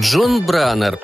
Джон Браннер.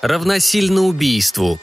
Равносильно убийству.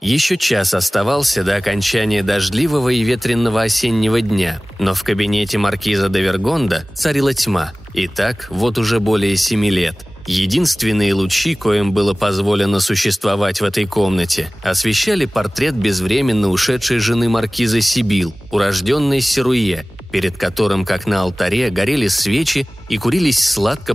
Еще час оставался до окончания дождливого и ветренного осеннего дня, но в кабинете маркиза де Вергонда царила тьма. И так вот уже более семи лет. Единственные лучи, коим было позволено существовать в этой комнате, освещали портрет безвременно ушедшей жены маркиза Сибил, урожденной Серуе, перед которым, как на алтаре, горели свечи и курились сладко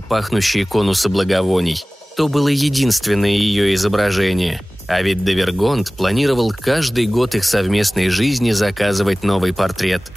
пахнущие конусы благовоний. То было единственное ее изображение. А ведь Девергонт планировал каждый год их совместной жизни заказывать новый портрет.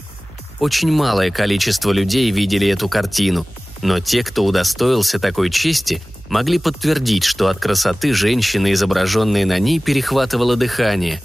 Очень малое количество людей видели эту картину, но те, кто удостоился такой чести, могли подтвердить, что от красоты женщины, изображенной на ней, перехватывало дыхание.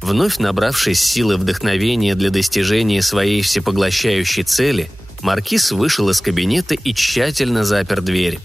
Вновь набравшись силы вдохновения для достижения своей всепоглощающей цели, Маркиз вышел из кабинета и тщательно запер дверь.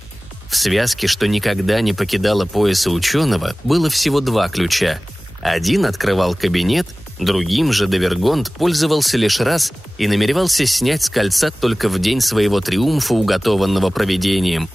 В связке, что никогда не покидала пояса ученого, было всего два ключа. Один открывал кабинет, другим же Девергонт пользовался лишь раз и намеревался снять с кольца только в день своего триумфа, уготованного проведением.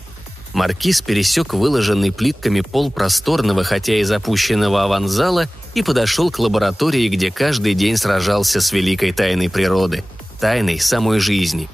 Маркиз пересек выложенный плитками пол просторного, хотя и запущенного аванзала, и подошел к лаборатории, где каждый день сражался с великой тайной природы, тайной самой жизни.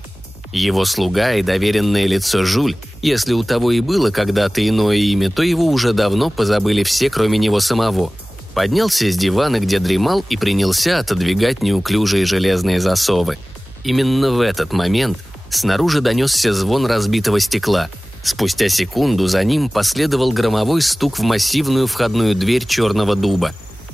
Его слуга и доверенное лицо Жуль, если у того и было когда-то иное имя, то его уже давно позабыли все, кроме него самого. Поднялся с дивана, где дремал, и принялся отодвигать неуклюжие железные засовы. Именно в этот момент снаружи донесся звон разбитого стекла – Спустя секунду за ним последовал громовой стук в массивную входную дверь черного дуба.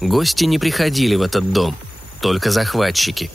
Гости не приходили в этот дом, только захватчики.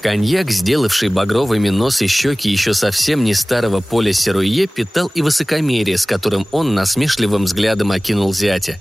Коньяк, сделавший багровыми нос и щеки еще совсем не старого поля Серуе, питал и высокомерие, с которым он насмешливым взглядом окинул зятя.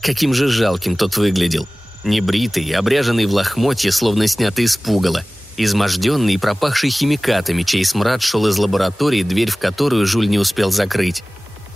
Каким же жалким тот выглядел. Небритый, обряженный в лохмотье, словно снятый из пугала – изможденный и пропахший химикатами, чей смрад шел из лаборатории, дверь в которую Жуль не успел закрыть.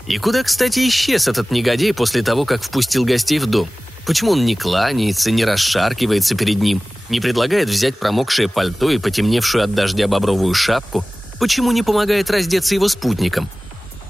И куда, кстати, исчез этот негодяй после того, как впустил гостей в дом? Почему он не кланяется, не расшаркивается перед ним, не предлагает взять промокшее пальто и потемневшую от дождя бобровую шапку? Почему не помогает раздеться его спутникам?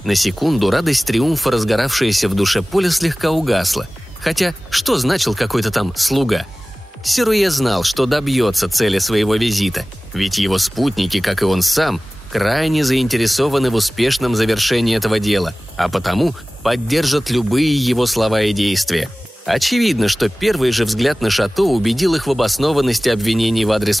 На секунду радость триумфа, разгоравшаяся в душе поля, слегка угасла. Хотя что значил какой-то там слуга – Сируе знал, что добьется цели своего визита, ведь его спутники, как и он сам, крайне заинтересованы в успешном завершении этого дела, а потому поддержат любые его слова и действия. Очевидно, что первый же взгляд на Шато убедил их в обоснованности обвинений в адрес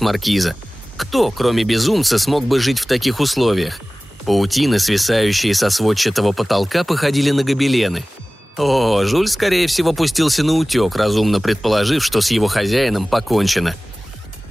Маркиза. Кто, кроме безумца, смог бы жить в таких условиях? Паутины, свисающие со сводчатого потолка, походили на гобелены – о, Жуль, скорее всего, пустился на утек, разумно предположив, что с его хозяином покончено.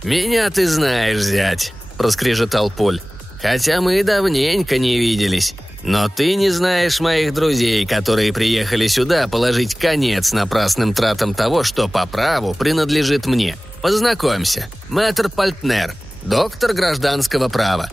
«Меня ты знаешь, зять», – проскрежетал Поль. «Хотя мы давненько не виделись. Но ты не знаешь моих друзей, которые приехали сюда положить конец напрасным тратам того, что по праву принадлежит мне. Познакомься. Мэтр Пальтнер, доктор гражданского права.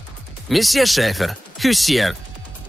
Месье Шефер, Хюсьер,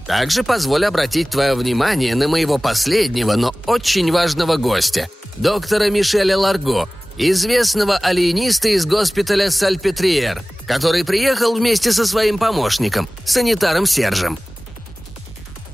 также позволь обратить твое внимание на моего последнего, но очень важного гостя, доктора Мишеля Ларго, известного алиениста из госпиталя Сальпетриер, который приехал вместе со своим помощником, санитаром Сержем.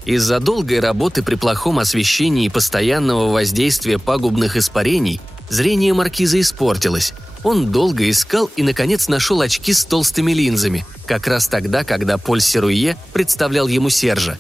Из-за долгой работы при плохом освещении и постоянного воздействия пагубных испарений зрение маркиза испортилось. Он долго искал и, наконец, нашел очки с толстыми линзами – как раз тогда, когда Поль Серуе представлял ему Сержа.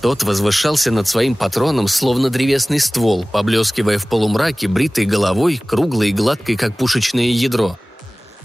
Тот возвышался над своим патроном, словно древесный ствол, поблескивая в полумраке бритой головой, круглой и гладкой, как пушечное ядро.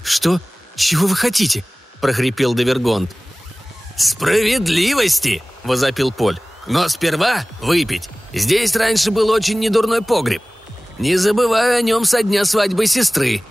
«Что? Чего вы хотите?» – прохрипел Девергонт. «Справедливости!» – возопил Поль. «Но сперва выпить. Здесь раньше был очень недурной погреб. Не забываю о нем со дня свадьбы сестры.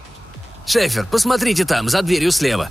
Шефер, посмотрите там, за дверью слева».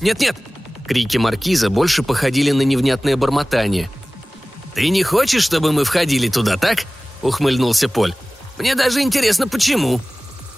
«Нет-нет, Крики маркиза больше походили на невнятное бормотание. «Ты не хочешь, чтобы мы входили туда, так?» – ухмыльнулся Поль. «Мне даже интересно, почему».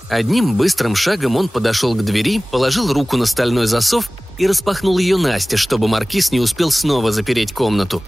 Одним быстрым шагом он подошел к двери, положил руку на стальной засов и распахнул ее Насте, чтобы маркиз не успел снова запереть комнату.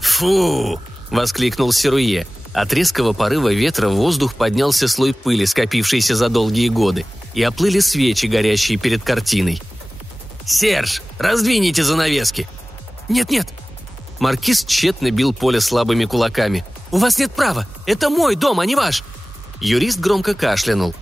«Фу!» – воскликнул Серуе. От резкого порыва ветра в воздух поднялся слой пыли, скопившийся за долгие годы. и оплыли свечи, горящие перед картиной. «Серж, раздвините занавески!» «Нет-нет!» Маркиз тщетно бил поле слабыми кулаками. «У вас нет права! Это мой дом, а не ваш!» Юрист громко кашлянул.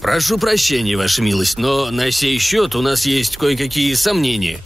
«Прошу прощения, Ваша милость, но на сей счет у нас есть кое-какие сомнения.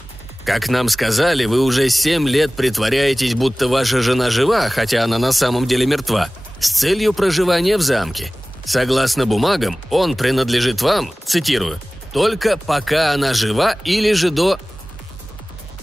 Как нам сказали, вы уже семь лет притворяетесь, будто ваша жена жива, хотя она на самом деле мертва, с целью проживания в замке. Согласно бумагам, он принадлежит вам, цитирую, только пока она жива или же до...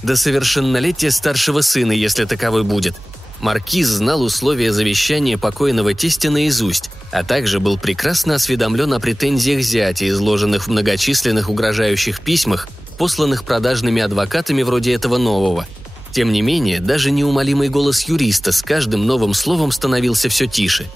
До совершеннолетия старшего сына, если таковой будет. Маркиз знал условия завещания покойного тестя наизусть, а также был прекрасно осведомлен о претензиях зятя, изложенных в многочисленных угрожающих письмах, посланных продажными адвокатами вроде этого нового. Тем не менее, даже неумолимый голос юриста с каждым новым словом становился все тише.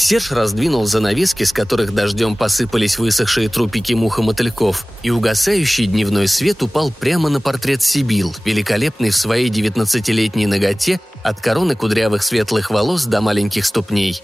Серж раздвинул занавески, с которых дождем посыпались высохшие трупики мух и мотыльков, и угасающий дневной свет упал прямо на портрет Сибил, великолепный в своей девятнадцатилетней ноготе от короны кудрявых светлых волос до маленьких ступней.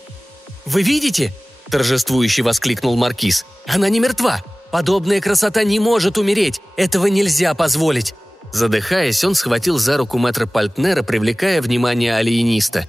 «Вы видите?» – торжествующе воскликнул Маркиз. «Она не мертва! Подобная красота не может умереть! Этого нельзя позволить!» Задыхаясь, он схватил за руку мэтра Пальтнера, привлекая внимание алиениста.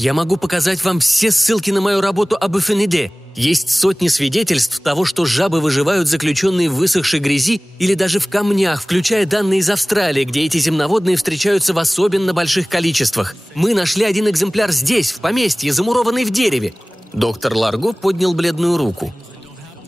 «Я могу показать вам все ссылки на мою работу об Эфениде. Есть сотни свидетельств того, что жабы выживают заключенные в высохшей грязи или даже в камнях, включая данные из Австралии, где эти земноводные встречаются в особенно больших количествах. Мы нашли один экземпляр здесь, в поместье, замурованный в дереве». Доктор Ларго поднял бледную руку.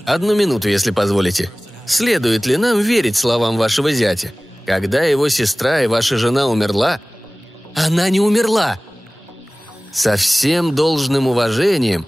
Одну минуту, если позволите. Следует ли нам верить словам вашего зятя? Когда его сестра и ваша жена умерла... Она не умерла! Со всем должным уважением...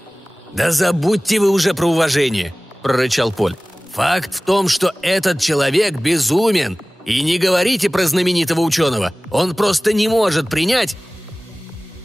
Да забудьте вы уже про уважение, прорычал Поль. Факт в том, что этот человек безумен. И не говорите про знаменитого ученого. Он просто не может принять...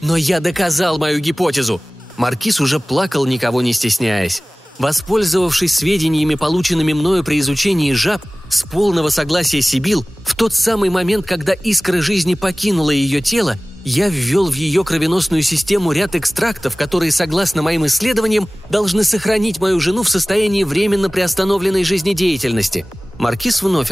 Но я доказал мою гипотезу. Маркиз уже плакал, никого не стесняясь. Воспользовавшись сведениями, полученными мною при изучении жаб, с полного согласия Сибил, в тот самый момент, когда искра жизни покинула ее тело, я ввел в ее кровеносную систему ряд экстрактов, которые, согласно моим исследованиям, должны сохранить мою жену в состоянии временно приостановленной жизнедеятельности. Маркиз вновь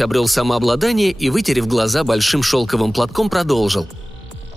обрел самообладание и, вытерев глаза большим шелковым платком, продолжил –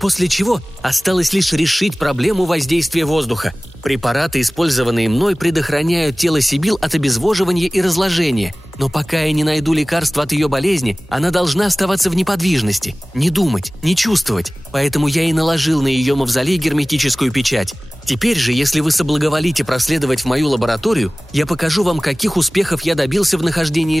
После чего осталось лишь решить проблему воздействия воздуха. Препараты, использованные мной, предохраняют тело Сибил от обезвоживания и разложения. Но пока я не найду лекарства от ее болезни, она должна оставаться в неподвижности, не думать, не чувствовать. Поэтому я и наложил на ее мавзолей герметическую печать. Теперь же, если вы соблаговолите проследовать в мою лабораторию, я покажу вам, каких успехов я добился в нахождении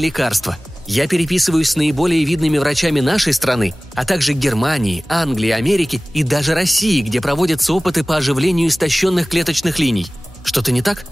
лекарства. Я переписываюсь с наиболее видными врачами нашей страны, а также Германии, Англии, Америки и даже России, где проводятся опыты по оживлению истощенных клеточных линий. Что-то не так?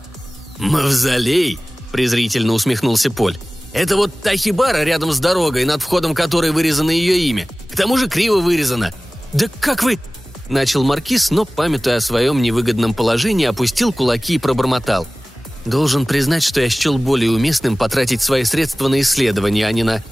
«Мавзолей!» – презрительно усмехнулся Поль. «Это вот та хибара рядом с дорогой, над входом которой вырезано ее имя. К тому же криво вырезано». «Да как вы...» – начал Маркиз, но, памятуя о своем невыгодном положении, опустил кулаки и пробормотал – Должен признать, что я счел более уместным потратить свои средства на исследования, а не на...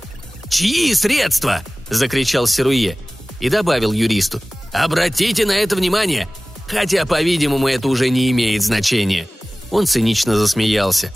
«Чьи средства?» – закричал Серуе. И добавил юристу. «Обратите на это внимание! Хотя, по-видимому, это уже не имеет значения». Он цинично засмеялся.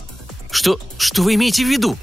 «Что... что вы имеете в виду?»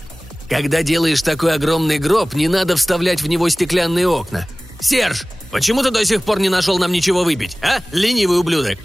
«Когда делаешь такой огромный гроб, не надо вставлять в него стеклянные окна. Серж, почему ты до сих пор не нашел нам ничего выпить, а, ленивый ублюдок?»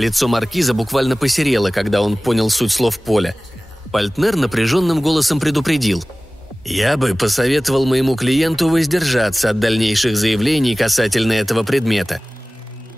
Лицо маркиза буквально посерело, когда он понял суть слов Поля. Пальтнер напряженным голосом предупредил. «Я бы посоветовал моему клиенту воздержаться от дальнейших заявлений касательно этого предмета».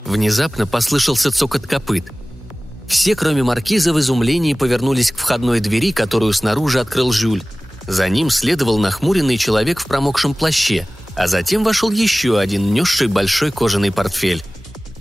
Внезапно послышался цокот копыт. Все, кроме маркиза, в изумлении повернулись к входной двери, которую снаружи открыл Жюль. За ним следовал нахмуренный человек в промокшем плаще, а затем вошел еще один, несший большой кожаный портфель.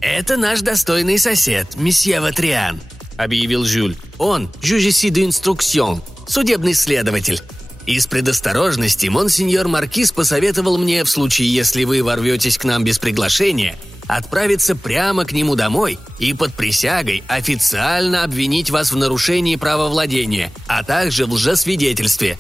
«Это наш достойный сосед, месье Ватриан», — объявил Жюль. «Он – жюжеси де инструкцион, судебный следователь. Из предосторожности монсеньор Маркиз посоветовал мне, в случае, если вы ворветесь к нам без приглашения, отправиться прямо к нему домой и под присягой официально обвинить вас в нарушении права владения, а также в лжесвидетельстве».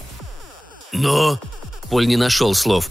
«Но...» – Поль не нашел слов.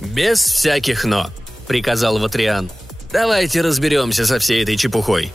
«Без всяких «но», – приказал Ватриан. Давайте разберемся со всей этой чепухой.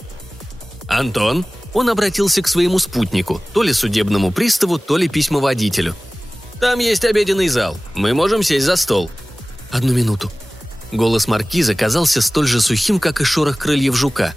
Антон, он обратился к своему спутнику, то ли судебному приставу, то ли письмоводителю. «Там есть обеденный зал. Мы можем сесть за стол». «Одну минуту». Голос маркиза казался столь же сухим, как и шорох крыльев жука.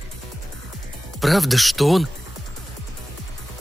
«Правда, что он...»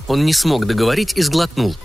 Он не смог договорить и сглотнул.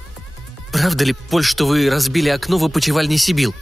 «Правда ли, Поль, что вы разбили окно в опочивальне Сибил?»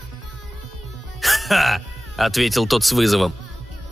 «Ха!» — ответил тот с вызовом.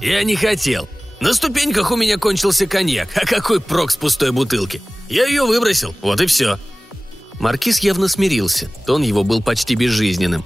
«Я не хотел. На ступеньках у меня кончился коньяк, а какой прок с пустой бутылки? Я ее выбросил, вот и все». Маркиз явно смирился, тон его был почти безжизненным.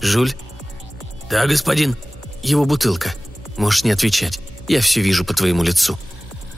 «Жуль?» «Да, господин». «Его бутылка. Можешь не отвечать. Я все вижу по твоему лицу».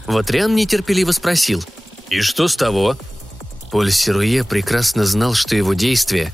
Ватриан нетерпеливо спросил. «И что с того?» Поль Серуе прекрасно знал, что его действия...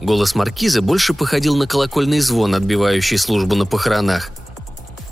Голос маркиза больше походил на колокольный звон, отбивающий службу на похоронах –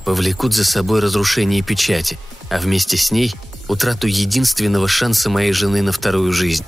повлекут за собой разрушение печати, а вместе с ней утрату единственного шанса моей жены на вторую жизнь.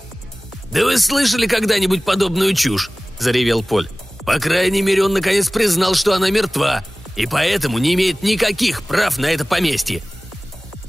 «Да вы слышали когда-нибудь подобную чушь?» – заревел Поль. «По крайней мере, он наконец признал, что она мертва, и поэтому не имеет никаких прав на это поместье».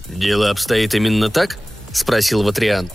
«Дело обстоит именно так?» – спросил Ватриан.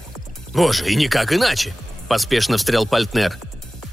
«Боже, и никак иначе!» – поспешно встрял Пальтнер.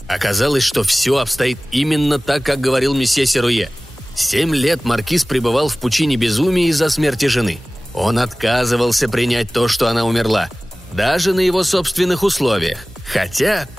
Оказалось, что все обстоит именно так, как говорил месье Серуе – Семь лет маркиз пребывал в пучине безумия из-за смерти жены. Он отказывался принять то, что она умерла. Даже на его собственных условиях. Хотя...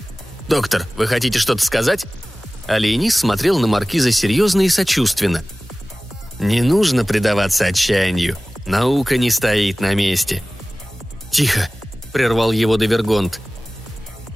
«Доктор, вы хотите что-то сказать?» Алиенис смотрел на маркиза серьезно и сочувственно. «Не нужно предаваться отчаянию. Наука не стоит на месте». «Тихо!» – прервал его Девергонт.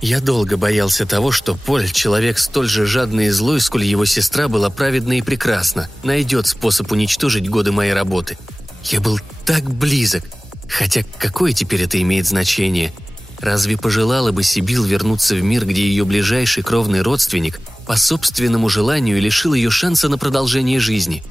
Я долго боялся того, что Поль, человек столь же жадный и злой, сколь его сестра была праведна и прекрасна, найдет способ уничтожить годы моей работы. Я был так близок. Хотя какое теперь это имеет значение? Разве пожелала бы Сибил вернуться в мир, где ее ближайший кровный родственник по собственному желанию лишил ее шанса на продолжение жизни?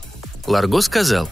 Ларго сказал,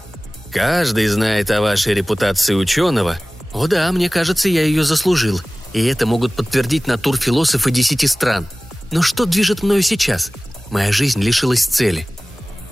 «Каждый знает о вашей репутации ученого. О да, мне кажется, я ее заслужил и это могут подтвердить натурфилософы десяти стран. Но что движет мною сейчас? Моя жизнь лишилась цели.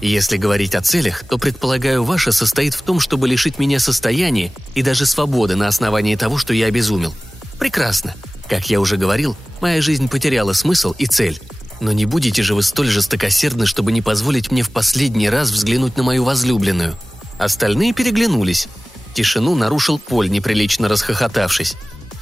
Если говорить о целях, то, предполагаю, ваша состоит в том, чтобы лишить меня состояния и даже свободы на основании того, что я обезумел. Прекрасно. Как я уже говорил, моя жизнь потеряла смысл и цель. Но не будете же вы столь жестокосердны, чтобы не позволить мне в последний раз взглянуть на мою возлюбленную. Остальные переглянулись. Тишину нарушил Поль, неприлично расхохотавшись.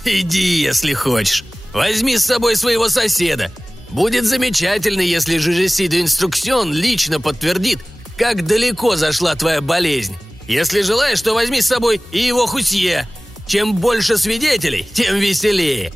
«Иди, если хочешь. Возьми с собой своего соседа. Будет замечательно, если Жужеси де Инструкцион лично подтвердит, как далеко зашла твоя болезнь. Если желаешь, то возьми с собой и его хусье. Чем больше свидетелей, тем веселее.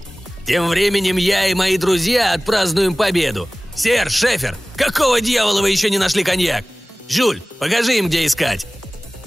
Тем временем я и мои друзья отпразднуем победу. Сэр, Шефер, какого дьявола вы еще не нашли коньяк? Жюль, покажи им, где искать.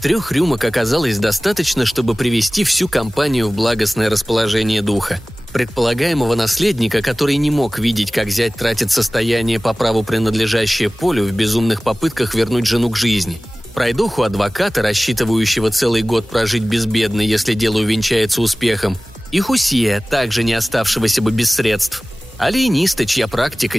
Трех рюмок оказалось достаточно, чтобы привести всю компанию в благостное расположение духа. Предполагаемого наследника, который не мог видеть, как зять тратит состояние по праву принадлежащее Полю в безумных попытках вернуть жену к жизни. Пройдуху адвоката, рассчитывающего целый год прожить безбедно, если дело увенчается успехом, и Хусия, также не оставшегося бы без средств – Алиениста, чья практика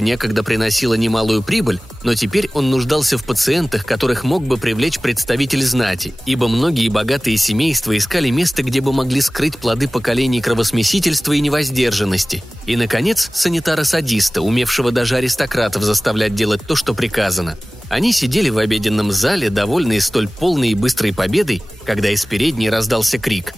некогда приносила немалую прибыль, но теперь он нуждался в пациентах, которых мог бы привлечь представитель знати, ибо многие богатые семейства искали место, где бы могли скрыть плоды поколений кровосмесительства и невоздержанности. И, наконец, санитара-садиста, умевшего даже аристократов заставлять делать то, что приказано. Они сидели в обеденном зале, довольные столь полной и быстрой победой, когда из передней раздался крик.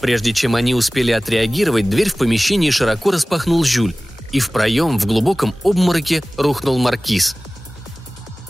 Прежде чем они успели отреагировать, дверь в помещении широко распахнул Жюль, и в проем в глубоком обмороке рухнул маркиз.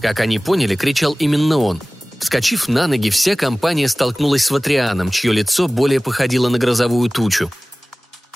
Как они поняли, кричал именно он. Вскочив на ноги, вся компания столкнулась с Ватрианом, чье лицо более походило на грозовую тучу.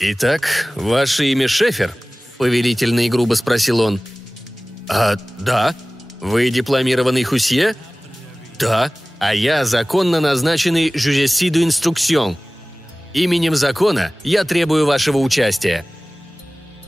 «Итак, ваше имя Шефер?» – повелительно и грубо спросил он. «А, да. Вы дипломированный хусье?» «Да. А я законно назначенный жюжеси du инструкцион. Именем закона я требую вашего участия»,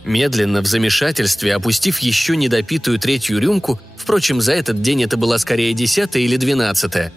Медленно, в замешательстве, опустив еще недопитую третью рюмку, впрочем, за этот день это была скорее десятая или двенадцатая,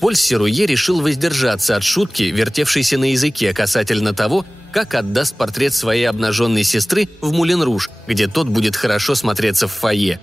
Поль Серуе решил воздержаться от шутки, вертевшейся на языке касательно того, как отдаст портрет своей обнаженной сестры в Мулен-Руж, где тот будет хорошо смотреться в фойе.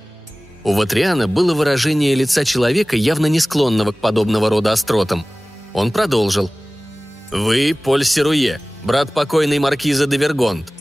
У Ватриана было выражение лица человека, явно не склонного к подобного рода остротам. Он продолжил. «Вы Поль Серуе, брат покойной маркиза де Вергонт».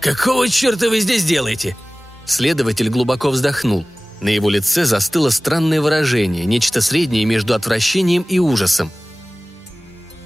«Какого черта вы здесь делаете?» Следователь глубоко вздохнул. На его лице застыло странное выражение, нечто среднее между отвращением и ужасом.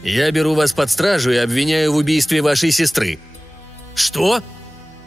«Я беру вас под стражу и обвиняю в убийстве вашей сестры». «Что?»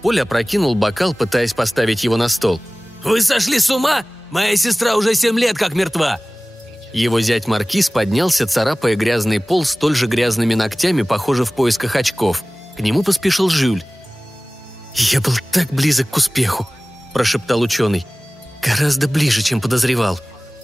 Поль опрокинул бокал, пытаясь поставить его на стол. «Вы сошли с ума? Моя сестра уже семь лет как мертва!» Его зять Маркиз поднялся, царапая грязный пол столь же грязными ногтями, похоже, в поисках очков. К нему поспешил Жюль. «Я был так близок к успеху», – прошептал ученый. «Гораздо ближе, чем подозревал».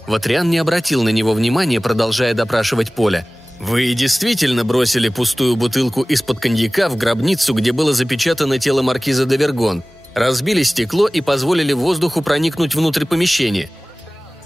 Ватриан не обратил на него внимания, продолжая допрашивать Поля. «Вы действительно бросили пустую бутылку из-под коньяка в гробницу, где было запечатано тело маркиза де Вергон, разбили стекло и позволили воздуху проникнуть внутрь помещения?»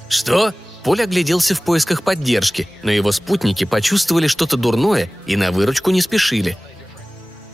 «Что?» Поль огляделся в поисках поддержки, но его спутники почувствовали что-то дурное и на выручку не спешили.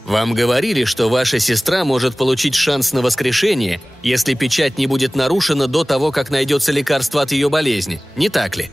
«Вам говорили, что ваша сестра может получить шанс на воскрешение, если печать не будет нарушена до того, как найдется лекарство от ее болезни, не так ли?»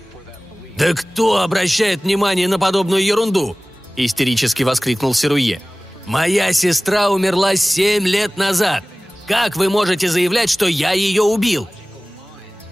«Да кто обращает внимание на подобную ерунду?» – истерически воскликнул Серуе. «Моя сестра умерла семь лет назад. Как вы можете заявлять, что я ее убил?»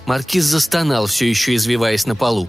Маркиз застонал, все еще извиваясь на полу.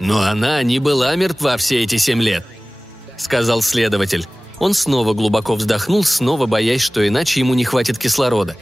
«Но она не была мертва все эти семь лет», — сказал следователь. Он снова глубоко вздохнул, снова боясь, что иначе ему не хватит кислорода.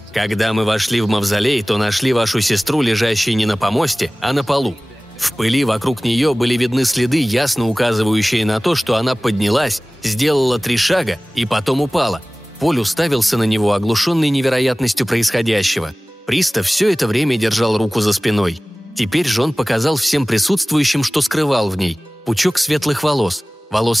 «Когда мы вошли в мавзолей, то нашли вашу сестру, лежащей не на помосте, а на полу. В пыли вокруг нее были видны следы, ясно указывающие на то, что она поднялась, сделала три шага и потом упала. Поль уставился на него, оглушенный невероятностью происходящего – Пристав все это время держал руку за спиной. Теперь же он показал всем присутствующим, что скрывал в ней. Пучок светлых волос, волос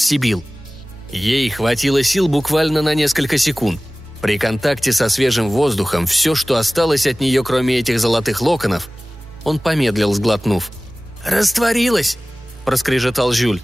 Сибил. Ей хватило сил буквально на несколько секунд. При контакте со свежим воздухом все, что осталось от нее, кроме этих золотых локонов, он помедлил, сглотнув. «Растворилась!» – проскрежетал Жюль.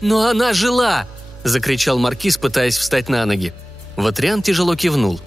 «Но она жила!» – закричал Маркиз, пытаясь встать на ноги. Ватриан тяжело кивнул.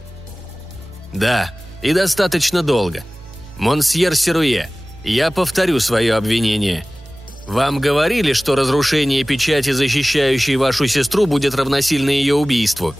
«Да, и достаточно долго. Монсьер Серуе, я повторю свое обвинение. Вам говорили, что разрушение печати, защищающей вашу сестру, будет равносильно ее убийству?»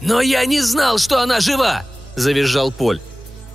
«Но я не знал, что она жива!» – завизжал Поль.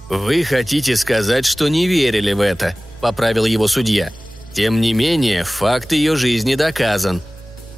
«Вы хотите сказать, что не верили в это», – поправил его судья. «Тем не менее, факт ее жизни доказан».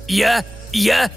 «Я... я...»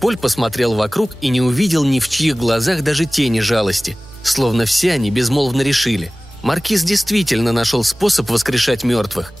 Поль посмотрел вокруг и не увидел ни в чьих глазах даже тени жалости – Словно все они безмолвно решили. Маркиз действительно нашел способ воскрешать мертвых.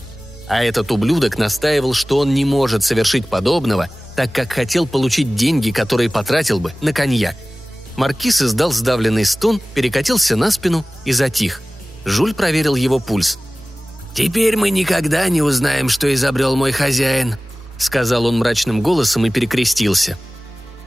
А этот ублюдок настаивал, что он не может совершить подобного, так как хотел получить деньги, которые потратил бы на коньяк. Маркиз издал сдавленный стон, перекатился на спину и затих. Жуль проверил его пульс. «Теперь мы никогда не узнаем, что изобрел мой хозяин», — сказал он мрачным голосом и перекрестился.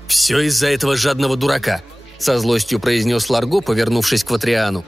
«Все из-за этого жадного дурака», – со злостью произнес Ларго, повернувшись к Ватриану.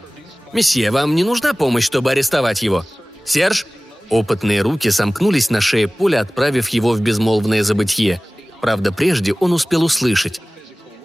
«Месье, вам не нужна помощь, чтобы арестовать его? Серж?» Опытные руки сомкнулись на шее Поля, отправив его в безмолвное забытье. Правда, прежде он успел услышать.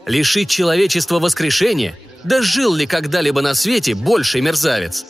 «Лишить человечества воскрешения? Да жил ли когда-либо на свете больший мерзавец?»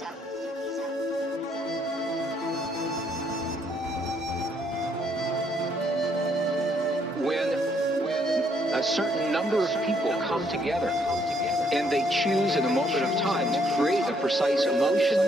choose in a moment of time to create a precise emotion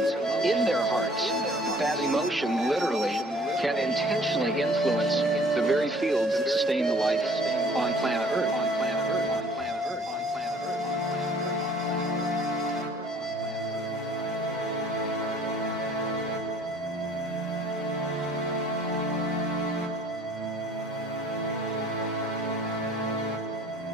in their hearts. That emotion literally can intentionally influence the very fields that sustain the life on planet